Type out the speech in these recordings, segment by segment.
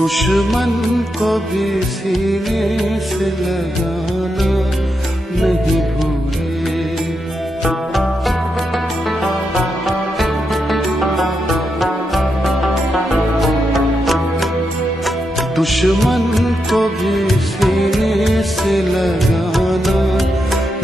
दुश्मन को भी सीने से लगाना नहीं भूले। दुश्मन को भी सीने से लगाना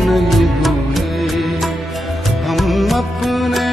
नहीं भूले। हम अपने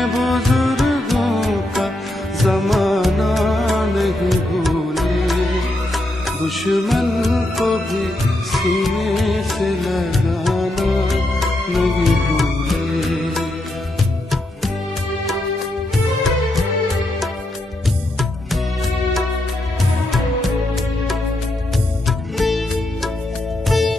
सीने से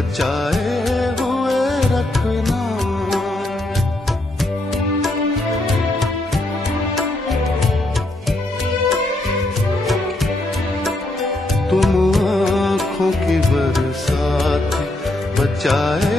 बचाए हुए रखना। तुम आँखों की बरसात बचाए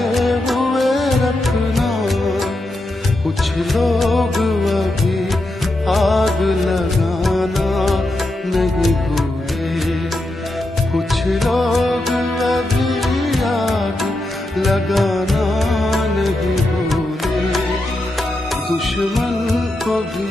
हुए रखना। कुछ लोग लगाना नहीं भूले। दुश्मन को भी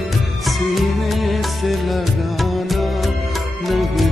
सीने से लगाना नहीं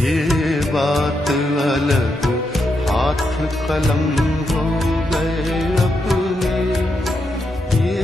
ये बात अलग हाथ कलम हो गए अपने। ये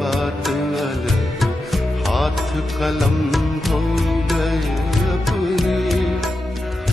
बात अलग हाथ कलम हो गए अपने।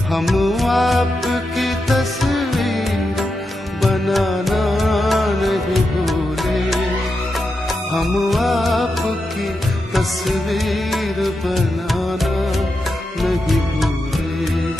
हम आपकी तस्वीर बनाना नहीं भूले। हम आपकी तस्वीर बनाना नहीं भूले।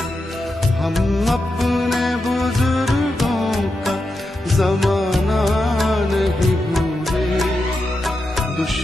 हम अपने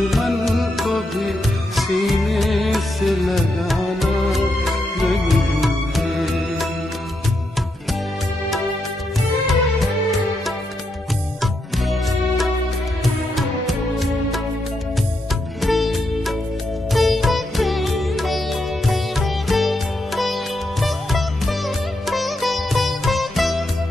दुश्मन को भी सीने से लगाना नहीं।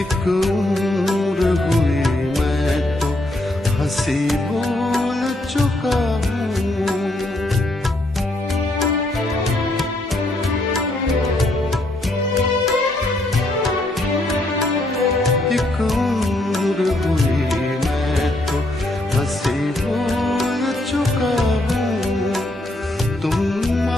एक उम्र हुई मैं तो हँसी चुका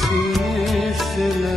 सिलसिला